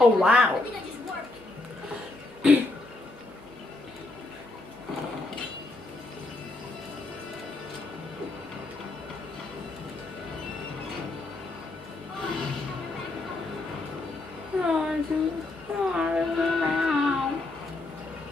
Oh wow.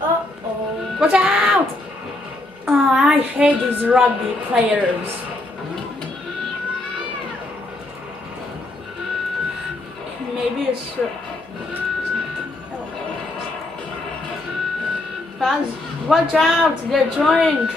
Uh oh. Watch out! Oh, I hate these rugby players. Maybe it's. Fans, watch out! They're throwing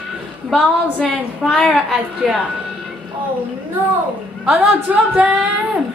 balls and fire at you. Oh no. Oh no, two of them!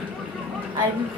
I'm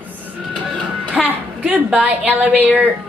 Ha! Goodbye, elevator.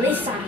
Lisa.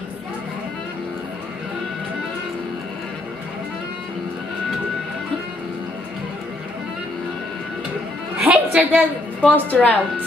Check that poster out.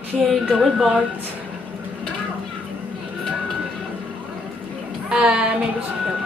Okay, go with Bart. Uh, maybe she help.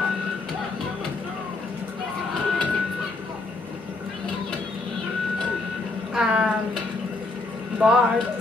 Um, Bart.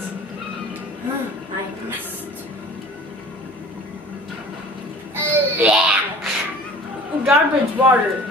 Garbage water.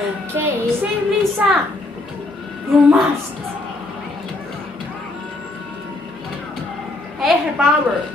Okay. Save Lisa! You must! Hey, her power!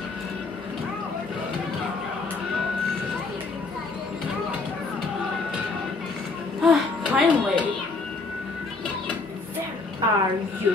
Are you?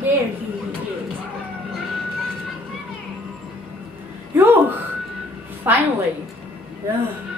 There he is. You! Finally! Ugh.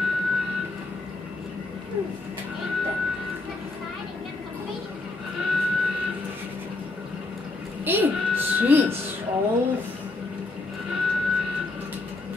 Cheese. Oh.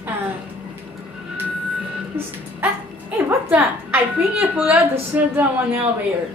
Uh, uh, hey, what the? I think you forgot to shut down one elevator.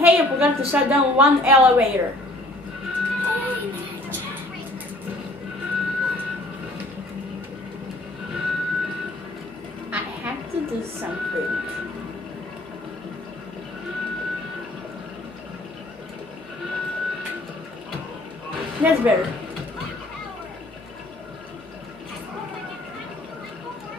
Hey, you forgot to shut down one elevator. I have to do something. That's better.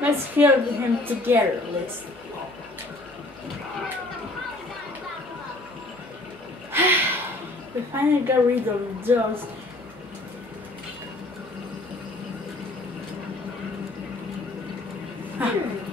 Let's fill him together, let's. we finally got rid of those.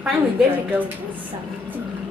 Finally, there we go. Something.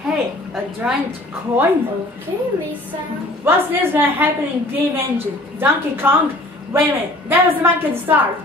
Hey, a giant coin. Okay, Lisa. What's this gonna happen in Game Engine? Donkey Kong? Wait a minute, that was the market start.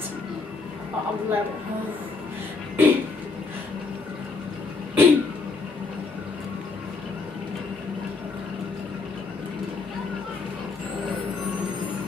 Oh, of the level.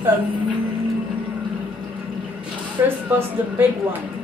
um, first was the big one.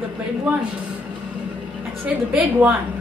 The big one. I said the big one.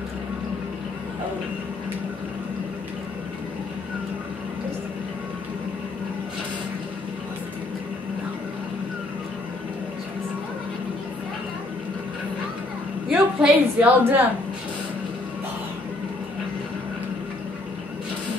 You play Zelda.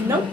Nope.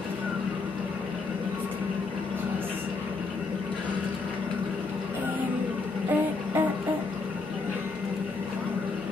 Um, uh, uh, uh.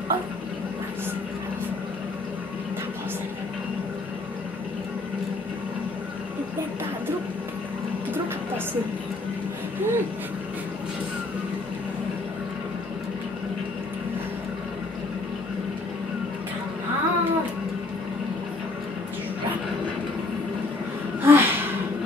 Oh, nice. Tapos. Beta, druk. On.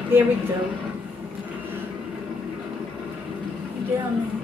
there we go. Damn it.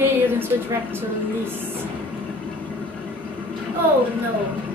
Okay, you can switch back to Liz. Oh no.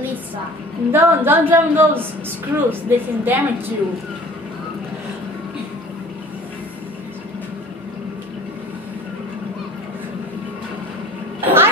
Lisa. Don't, don't jump those screws, they can damage you.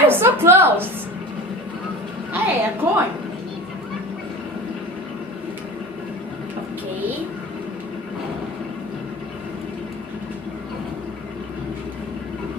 I'm so close. Hey, a coin. Okay.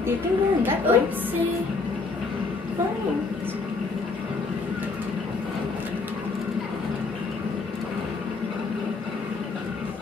You in that way. Oopsie.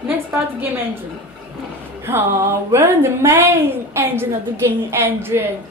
Let's start the game engine. Oh, we're in the main engine of the game engine.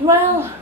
Well,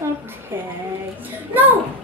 okay. No!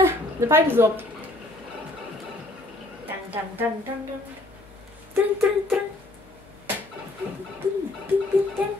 Ah, the pipe is up. Dun, dun, dun, dun, dun. Dun, dun, dun. Dun, dun, dun, dun.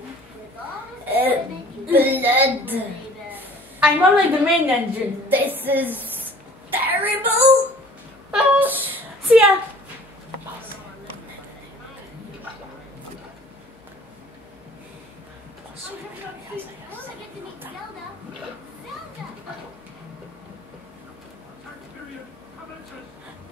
Uh, blood. I'm more like the main engine. This is terrible. See ya.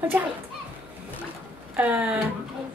Watch out. Uh,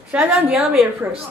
shut down the elevator first.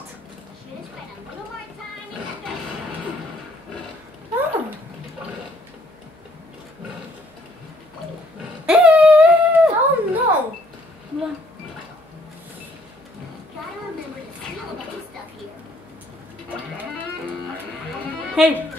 Hey,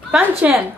punch him.